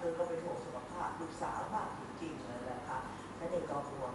เธอก็เป็นห่วงสุขภาพลูกสาวมากจริงๆเลยนะคะนั่นเองก็ห่วง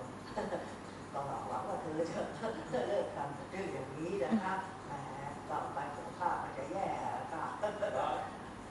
ก็หวังว่าเธอจะเลิกทำเรื่องอย่างนี้นะคะแหมต่อไปสุขภาพมันจะแย่ค่ะครับ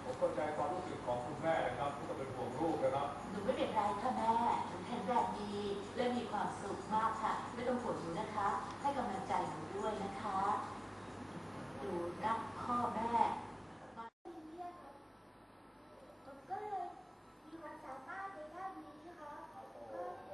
ผมเข้าใจความรู้สึกของคุณแม่นะครับที่ต้องเป็นห่วงลูกนะครับ หนูไม่เป็นไรค่ะแม่หนูแข็งแรงดี และมีความสุขมากค่ะ ไม่ต้องห่วงหนูนะคะ ให้กำลังใจหนูด้วยนะคะหนูรักพ่อแม่ ผมก็เลยมีความสามารถในด้านนี้นะคะ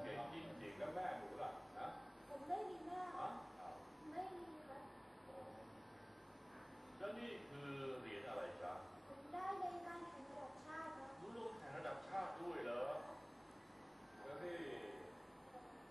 เก่งจริงๆแล้วแม่หนูล่ะนะ ผมไม่มีแม่ ฮะ ไม่มีครับ แล้วนี่คือเหรียญอะไรจ๊ะ ผมได้ในการแข่งระดับชาติครับ รู้ลงแข่งระดับชาติด้วยเหรอ แล้วนี่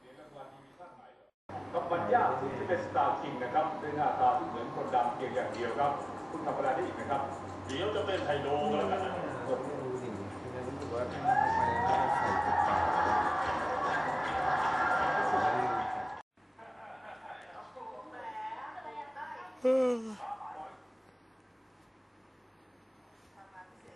เรียนรางวัลดีวิชั่นไหนเหรอครับ มันยากที่จะเป็นสตาร์คิงนะครับด้วยหน้าตาที่เหมือนคนดำเพียงอย่างเดียวครับ คุณทำอะไรได้อีกไหมครับเดี๋ยวจะเป็นไฮโลกันแล้วกันนะผมไม่รู้สิฉันรู้สึกว่าทำไมไม่ใส่กระเป๋ารู้สึกว่าลืมใส่ครับ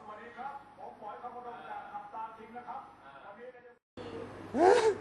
สวัสดีครับ ผมหมอยคำพนมจากขับตามคิงนะครับวันนี้จ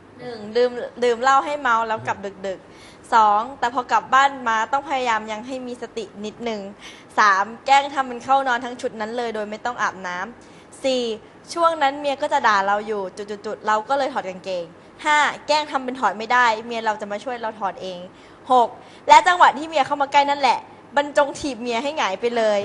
ะ หนึ่งดื่มดื่มเหล้าให้เมาแล้วกลับดึกๆสองแต่พอกลับบ้านมาต้องพยายามยังให้มีสตินิดหนึ่งสามแกล้งทำเป็นเข้านอนทั้งชุดนั้นเลย โดยไม่ต้องอาบน้ำสี่ช่วงนั้นเมียก็จะด่าเราอยู่จุดๆๆเราก็เลยถอดกางเกงห้าแกล้งทำเป็นถอดไม่ได้ เมียเราจะมาช่วยเราถอดเองหกและจังหวะที่เมียเข้ามาใกล้นั่นแหละบรรจงถีบเมียให้หงายไปเลย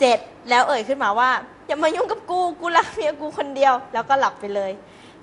เจ็ดแล้วเอ่ยขึ้นมาว่าอย่ามายุ่งกับกู กูรักเมียกูคนเดียว แล้วก็หลับไปเลย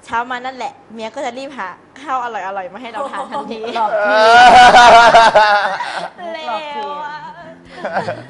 เช้ามานั่นแหละ เมียก็จะรีบหาข้าวอร่อยๆมาให้เราทานทันทีหลอกทีเลวอะ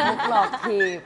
มุกหลอกทีบ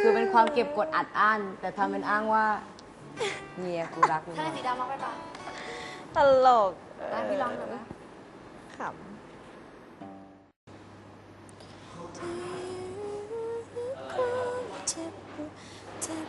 คือเป็นความเก็บกดอัดอั้นแต่ทำเป็นอ้างว่าเมียกูรักมึงใช่สีดำมากไปปะตลกอะพี่ลองหน่อยนะขำเจ็บปวดเจ็บ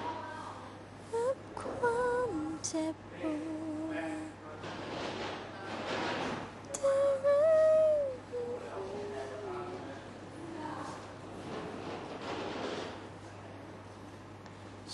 รับความเจ็บปวดแต่รัก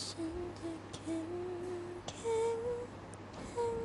ฉันจะเข้มแข็งแข็ง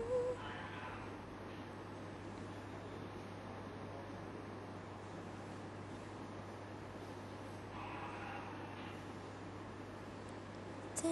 แ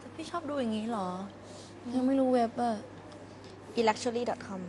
ต่พี่ชอบดูอย่างนี้เหรอ ยังไม่รู้เว็บอะ eluxury.com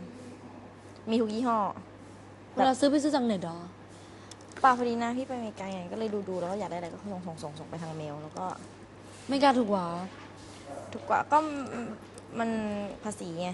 มีทุกยี่ห้อ เวลาซื้อพี่ซื้อจากเน็ตเหรอป่าพอดีนะพี่ไปอเมริกาไงก็เลยดูดูๆแล้วก็อยากได้อะไรก็ส่งส่งส่งส่งไปทางเมล แล้วก็ ไม่กล้าถูกหวาถูกกว่าก็ มันภาษีไง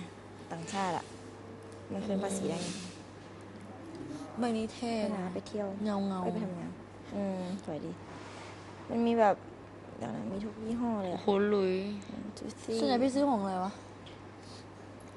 ต่างชาติอะมันคืนภาษีได้ไงใบนี้เท่ไปนะนะไปเที่ยวเงาเงาไปไปทำงานอืมสวยดี มันมีแบบเดี๋ยวนะมีทุกยี่ห้อเลยโอ้อะโหหลุยจูซี่ส่วนใหญ่พี่ซื้อของอะไรวะ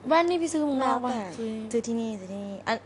แว่นนี่พี่ซื้อเมึงนแล้อกวปะแต่ซื้อซื้อที่นี่ซื้อที่นี่อัน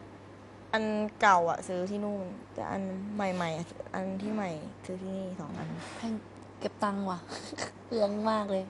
อันเก่าอะซื้อที่นู่น แต่อันใหม่ๆอะอันที่ใหม่ซื้อที่นี่สองอัน แพงเก็บตังค์ว่ะ เปลืองมากเลย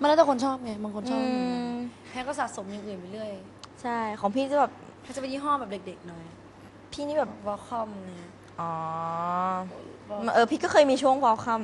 มันแล้วแต่คนชอบไงบางคนชอบอืมแพงก็สะสมอย่างอื่นไปเรื่อยใช่ของพี่จะแบบแพงจะเป็นยี่ห้อแบบเด็กๆหน่อยพี่นี่แบบ วอลคอมเนี่ยอ๋อ เออ พี่ก็เคยมีช่วงวอลคัม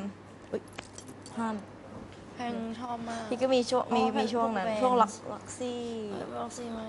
ห้ามแพงชอบมาก พี่ก็มีช่วงมีอ๋อมีช่วงนั้น พวกแบรนด์ ช่วงล็อกล็อกซี่ล็อกซี่ไม่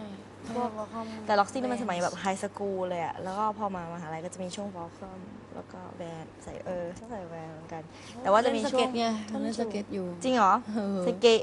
พวกวอลคอมแต่ล็อกซี่นี่มันสมัยแบบไฮสคูลเลยอะแล้วก็พอมามหาลัยก็จะมีช่วงวอลคัม แล้วก็แบรนด์ใส่เออชอบใส่แบรนด์เหมือนกัน แต่ว่าจะมีช่วงเล่นสเก็ตไงเล่นสเก็ตอยู่ จริงเหรอเออสเก็ต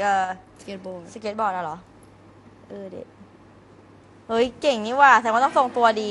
เอ่อสเก็ตบอร์ดสเก็ตบอร์ดอะเหรอเออเด็ดเฮ้ยเก่งนี่ว่ะแต่ว่าต้องทรงตัวดี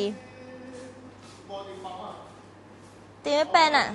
ตีไม่เป็นอะ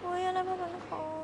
โอ้ยอะไรพวกนั้นของ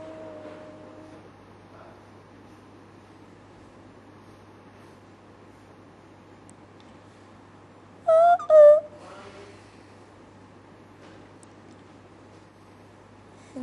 I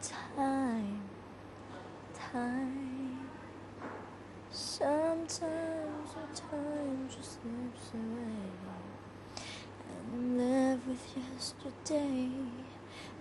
time time sometimes the time just slips away and live with yesterday.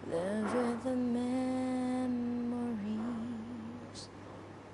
Live with the memories.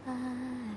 I,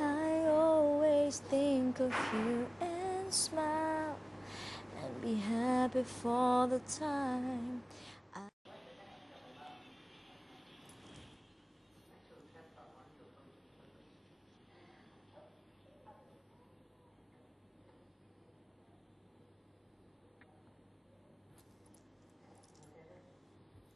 I always think of you and smile before the time.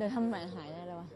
เดี๋ยวทำไหนหายได้แล้ววะ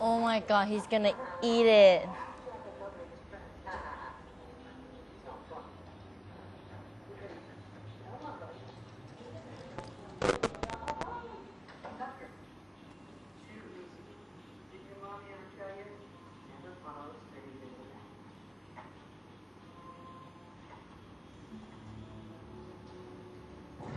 Oh my god, he's gonna eat it.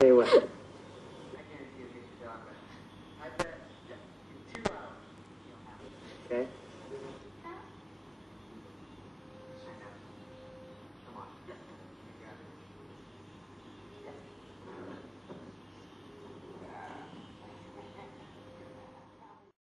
Anyway.